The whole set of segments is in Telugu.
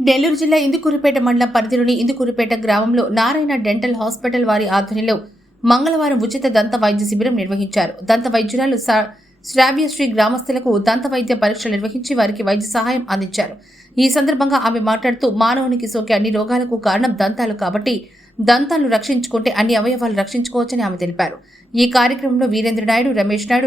నెల్లూరు జిల్లా ఇందుకూరుపేట మండలం పరిధిలోని ఇందుకూరుపేట గ్రామంలో నారాయణ డెంటల్ హాస్పిటల్ వారి ఆధ్వర్యంలో మంగళవారం ఉచిత దంత వైద్య శిబిరం నిర్వహించారు. దంత వైద్యురాలు సా- శ్రావ్యశ్రీ గ్రామస్తులకు దంత వైద్య పరీక్షలు నిర్వహించి వారికి వైద్య సహాయం అందించారు. ఈ సందర్భంగా ఆమె మాట్లాడుతూ మానవునికి సోకే అన్ని రోగాలకు కారణం దంతాలు కాబట్టి దంతాలను రక్షించుకుంటే అన్ని అవయవాలు రక్షించుకోవచ్చని ఆమె తెలిపారు. ఈ కార్యక్రమంలో వీరేంద్ర నాయుడు రమేష్ నాయుడు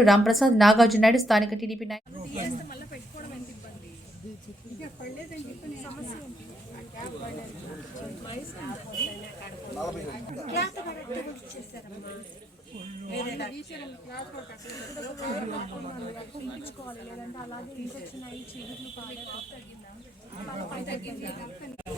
రాంప్రసాద్ నాగార్జున నాయుడు స్థానిక టీడీపీ నాయకులు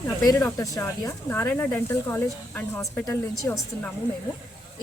నా పేరు doctor Sravya. Narayana dental college and hospital నుంచి వస్తున్నాము మేము.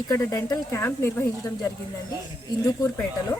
ఇక్కడ డెంటల్ క్యాంప్ నిర్వహించడం జరిగిందండి ఇందుకూర్పేటలో.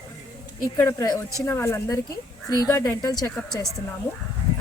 ఇక్కడ ప్ర వచ్చిన వాళ్ళందరికీ ఫ్రీగా డెంటల్ చెకప్ చేస్తున్నాము.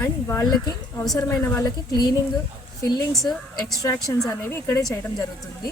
అండ్ వాళ్ళకి అవసరమైన వాళ్ళకి క్లీనింగ్ ఫిల్లింగ్స్ ఎక్స్ట్రాక్షన్స్ అనేవి ఇక్కడే చేయడం జరుగుతుంది.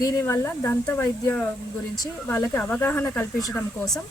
దీనివల్ల దంత వైద్య గురించి వాళ్ళకి అవగాహన కల్పించడం కోసం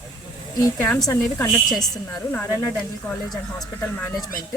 ఈ క్యాంప్స్ అనేవి కండక్ట్ చేస్తున్నారు. Narayana dental college and hospital management.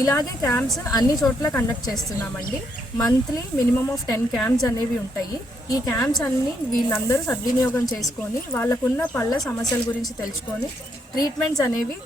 ఇలాగే క్యాంప్స్ అన్ని చోట్ల కండక్ట్ చేస్తున్నామండి. Monthly minimum of ten camps అనేవి ఉంటాయి. ఈ క్యాంప్స్ అన్ని వీళ్ళందరూ సద్వినియోగం చేసుకొని వాళ్ళకున్న పళ్ళ సమస్యల గురించి తెలుసుకొని ట్రీట్మెంట్స్ అనేవి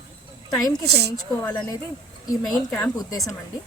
టైంకి చేయించుకోవాలనేది ఈ మెయిన్ క్యాంప్ ఉద్దేశం అండి.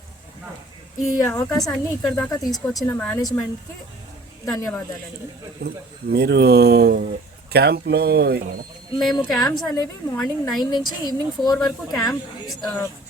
ఈ అవకాశాన్ని ఇక్కడ దాకా తీసుకొచ్చిన మేనేజ్మెంట్కి ధన్యవాదాలండి. మీరు క్యాంప్లో మేము క్యాంప్స్ అనేవి మార్నింగ్ నైన్ నుంచి ఈవినింగ్ ఫోర్ వరకు క్యాంప్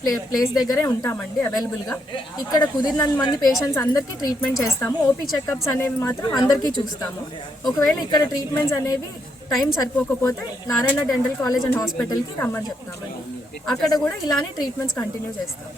ప్లే ప్లేస్ దగ్గరే ఉంటామండి అవైలబుల్గా. ఇక్కడ కుదిరినంత మంది పేషెంట్స్ అందరికీ ట్రీట్మెంట్ చేస్తాము. ఓపీ చెకప్స్ అనేవి మాత్రం అందరికీ చూస్తాము. ఒకవేళ ఇక్కడ ట్రీట్మెంట్స్ అనేవి టైం సరిపోకపోతే నారాయణ డెంటల్ కాలేజ్ అండ్ హాస్పిటల్కి రమ్మని చెప్తామండి. అక్కడ కూడా ఇలానే ట్రీట్మెంట్స్ కంటిన్యూ చేస్తాం.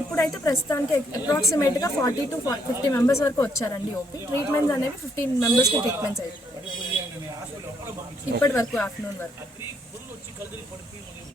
ఇప్పుడైతే ప్రస్తుతానికి అప్రాక్సిమేట్గా ఫార్టీ టు ఫిఫ్టీ మెంబర్స్ వరకు వచ్చారండి ఓపీ. ట్రీట్మెంట్స్ అనేవి ఫిఫ్టీన్ మెంబర్స్కి ట్రీట్మెంట్స్ అయిపోయాయి. ఇప్పటి వరకు ఆఫ్టర్నూన్ వరకు.